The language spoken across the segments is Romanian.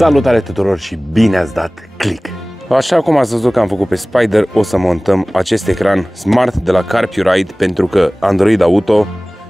Salutare tuturor și bine ați dat click! Așa cum ați văzut că am făcut pe Spider, o să montăm acest ecran smart de la CarPuride pentru că Android Auto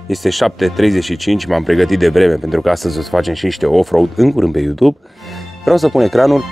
este 7.35, m-am pregătit de vreme pentru că astăzi o să facem și niște off-road în curând pe YouTube. Vreau să pun ecranul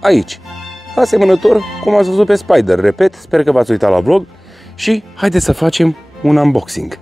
aici, asemănător cum ați văzut pe Spider. Repet, sper că v-ați uitat la vlog și haideți să facem un unboxing.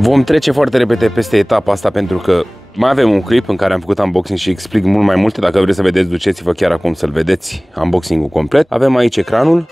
Vom trece foarte repede peste etapa asta pentru că mai avem un clip în care am făcut unboxing și explic mult mai multe. Dacă vreți să vedeți, duceți-vă chiar acum să-l vedeți, unboxing-ul complet. Avem aici ecranul,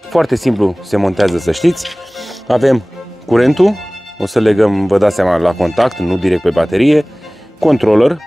foarte simplu se montează să știți. Avem curentul, o să legăm, vă dați seama, la contact, nu direct pe baterie. Controller,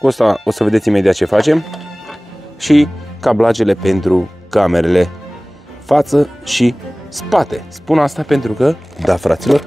cu asta o să vedeți imediat ce facem. Și cablajele pentru camerele față și spate. Spun asta pentru că, da fraților,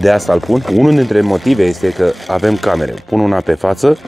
de asta îl pun. Unul dintre motive este că avem camere. Pun una pe față,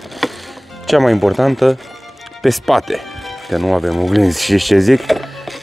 cea mai importantă pe spate, că nu avem oglinzi și ce zic.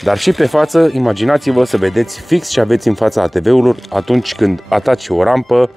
Dar și pe față, imaginați-vă să vedeți fix ce aveți în fața ATV-urilor atunci când ataci o rampă,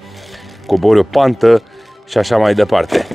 cobori o pantă și așa mai departe.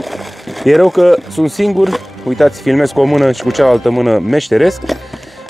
E rău că sunt singur, uitați, filmez cu o mână și cu cealaltă mână meșteresc.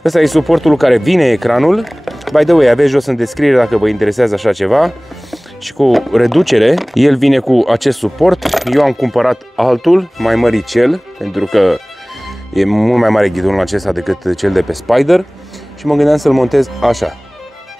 Ăsta e suportul care vine ecranul. By the way, aveți jos în descriere dacă vă interesează așa ceva și cu reducere. El vine cu acest suport. Eu am cumpărat altul, mai măricel, pentru că e mult mai mare ghidonul acesta decât cel de pe Spider și mă gândeam să-l montez așa.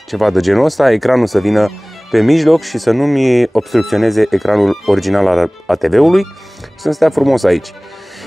Ceva de genul ăsta, ecranul să vină pe mijloc și să nu-mi obstrucționeze ecranul original al ATV-ului și să stea frumos aici.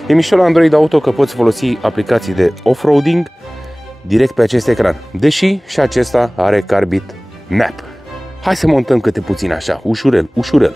E mișto la Android Auto că poți folosi aplicații de off-roading direct pe acest ecran, deși și acesta are Carbit Map. Hai să montăm câte puțin așa, ușurel, ușurel.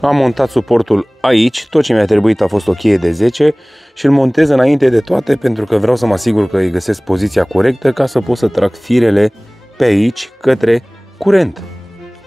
Am montat suportul aici, tot ce mi-a trebuit a fost o cheie de 10 și îl montez înainte de toate pentru că vreau să mă asigur că îi găsesc poziția corectă ca să pot să trag firele pe aici către curent.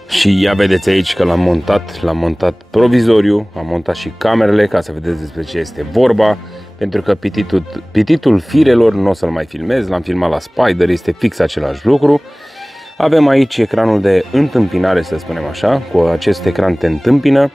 Și ia vedeți aici că l-am montat, l-am montat provizoriu, am montat și camerele ca să vedeți despre ce este vorba, pentru că pititul, pititul firelor nu o să-l mai filmez, l-am filmat la Spider, este fix același lucru. Avem aici ecranul de întâmpinare, să spunem așa, cu acest ecran te întâmpină.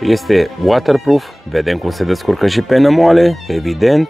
Este waterproof, vedem cum se descurcă și pe nămoale, evident.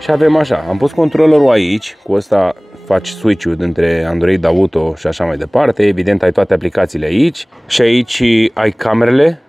Și avem așa, am pus controllerul aici, cu asta faci switch-ul dintre Android Auto și așa mai departe. Evident, ai toate aplicațiile aici. Și aici ai camerele,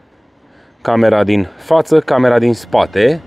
camera din față, camera din spate.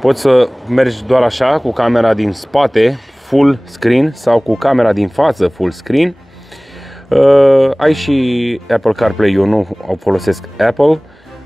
Poți să mergi doar așa, cu camera din spate, full screen, sau cu camera din față, full screen. Uh, ai și Apple CarPlay, eu nu folosesc Apple,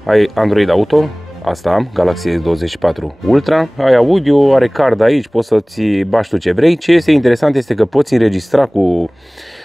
ai Android Auto, asta am, Galaxy S24 Ultra, ai audio, are card aici, poți să-ți bași tu ce vrei. Ce este interesant este că poți înregistra cu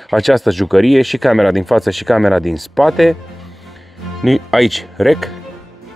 această jucărie și camera din față și camera din spate. Aici, rec,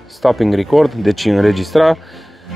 stopping record, deci înregistra.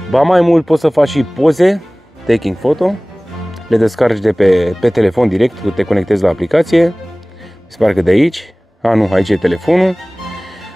Ba mai mult poți să faci și poze, taking photo, le descarci de pe, pe telefon direct, te conectezi la aplicație, se pare că de aici. A, nu, aici e telefonul.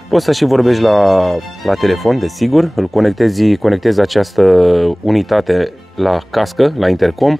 Poți să și vorbești la, la telefon, desigur. Îl conectezi, conectezi această unitate la cască, la intercom.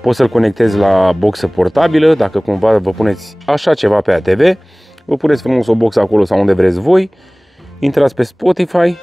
Poți să-l conectezi la boxă portabilă, dacă cumva vă puneți așa ceva pe ATV. Vă puneți frumos o boxă acolo sau unde vreți voi. Intrați pe Spotify,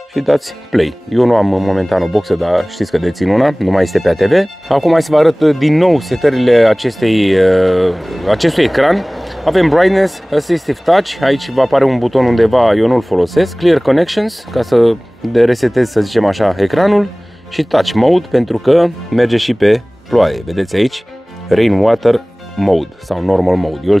și dați play. Eu nu am momentan o boxă, dar știți că dețin una, nu mai este pe ATV. Acum hai să vă arăt din nou setările acestei, uh, acestui ecran. Avem Brightness, Assistive Touch, aici va apare un buton undeva, eu nu-l folosesc, Clear Connections, ca să resetez, să zicem așa, ecranul și Touch Mode, pentru că merge și pe ploaie, vedeți aici, Rainwater Mode sau Normal Mode. Eu îl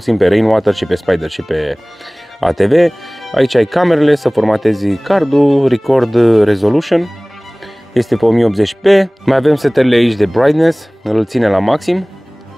simt pe Rainwater și pe Spider și pe ATV. Aici ai camerele, să formatezi cardul, Record Resolution, este pe 1080p. Mai avem setările aici de Brightness, îl ține la maxim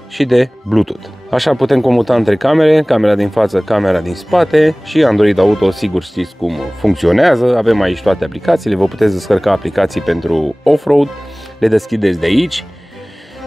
și de Bluetooth. Așa putem comuta între camere, camera din față, camera din spate și Android Auto, sigur știți cum funcționează. Avem aici toate aplicațiile, vă puteți descărca aplicații pentru off-road, le deschideți de aici,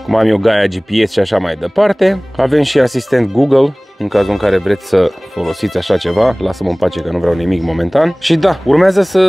cum am eu Gaia GPS și așa mai departe. Avem și asistent Google, în cazul în care vreți să folosiți așa ceva, lasă-mă în pace că nu vreau nimic momentan. Și da, urmează să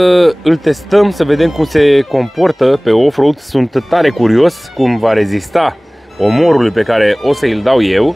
îl testăm, să vedem cum se comportă pe off-road. Sunt tare curios cum va rezista omorului pe care o să îl dau eu.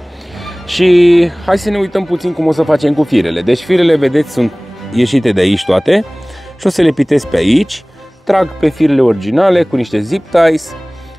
Și hai să ne uităm puțin cum o să facem cu firele. Deci firele, vedeți, sunt ieșite de aici toate și o să le pitesc pe aici. trag pe firele originale cu niște zip ties.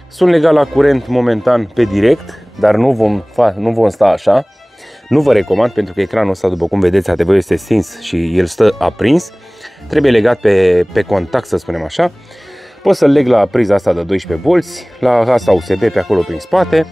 Sunt legat la curent momentan pe direct, dar nu vom, fa- nu vom sta așa. Nu vă recomand pentru că ecranul ăsta, după cum vedeți, ATV este stins și el stă aprins. Trebuie legat pe, pe contact, să spunem așa. Pot să-l leg la priza asta de 12 V, la asta USB pe acolo prin spate.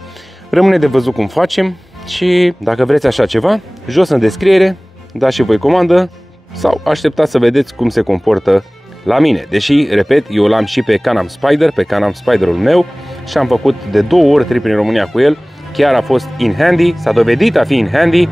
Rămâne de văzut cum facem și dacă vreți așa ceva, jos în descriere, dați și voi comandă sau așteptați să vedeți cum se comportă la mine. Deși, repet, eu l-am și pe Canam Spider, pe Canam Spiderul meu și am făcut de două ori trip în România cu el. Chiar a fost in handy, s-a dovedit a fi in handy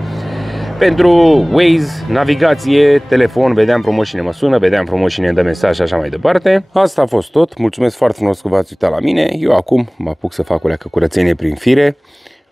pentru Waze, navigație, telefon, vedeam promoșine mă sună, vedeam promoșine îmi dă mesaj și așa mai departe. Asta a fost tot, mulțumesc foarte frumos că v-ați uitat la mine. Eu acum mă apuc să fac o leacă curățenie prin fire,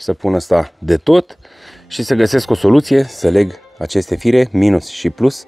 să pun asta de tot și să găsesc o soluție să leg aceste fire, minus și plus,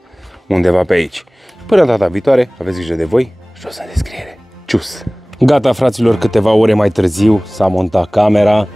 undeva pe aici. Până data viitoare, aveți grijă de voi, jos în descriere. Cius! Gata, fraților, câteva ore mai târziu s-a montat camera,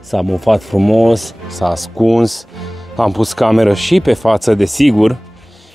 s-a mufat frumos, s-a ascuns, am pus cameră și pe față, desigur.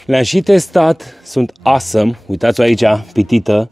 Le-am și testat, sunt awesome. Uitați-o aici, pitită.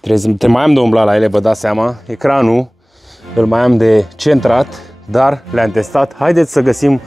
Trebuie, te mai am de umblat la ele, vă dați seama. Ecranul îl mai am de centrat, dar le-am testat. Haideți să găsim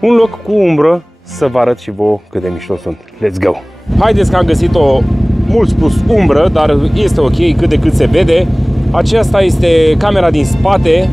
un loc cu umbră să vă arăt și vouă cât de mișto sunt. Let's go! Haideți că am găsit o mult spus umbră, dar este ok cât de cât se vede. Aceasta este camera din spate.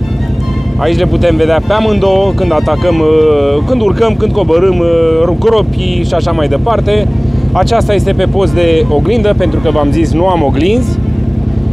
Aici le putem vedea pe amândouă când atacăm, uh, când urcăm, când coborâm uh, gropii și așa mai departe. Aceasta este pe post de oglindă, pentru că v-am zis nu am oglinzi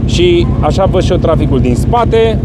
și așa văd și eu traficul din spate.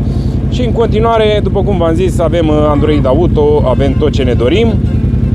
Și în continuare, după cum v-am zis, avem uh, Android Auto, avem tot ce ne dorim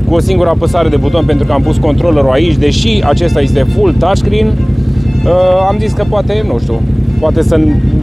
cu o singură apăsare de buton pentru că am pus controllerul aici, deși acesta este full touchscreen. Uh, am zis că poate, nu știu, poate să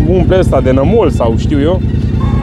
umple ăsta de nămol sau știu eu.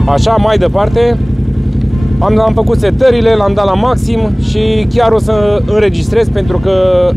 Așa, mai departe, am, am făcut setările, l-am dat la maxim și chiar o să înregistrez pentru că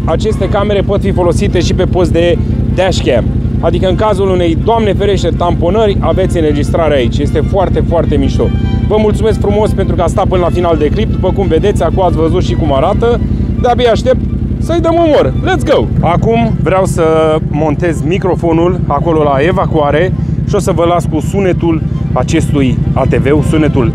aceste camere pot fi folosite și pe post de dashcam. Adică în cazul unei, Doamne ferește, tamponări, aveți înregistrare aici. Este foarte, foarte mișto. Vă mulțumesc frumos pentru că a stat până la final de clip. După cum vedeți, acum ați văzut și cum arată. De-abia aștept să-i dăm umor. Let's go! Acum vreau să montez microfonul acolo la evacuare și o să vă las cu sunetul acestui ATV, sunetul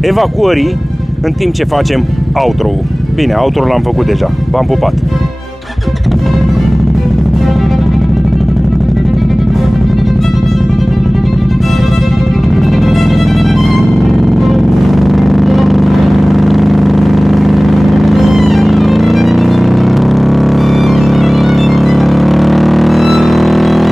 evacuării, în timp ce facem outro-ul. Bine, outro l-am făcut deja. V-am pupat!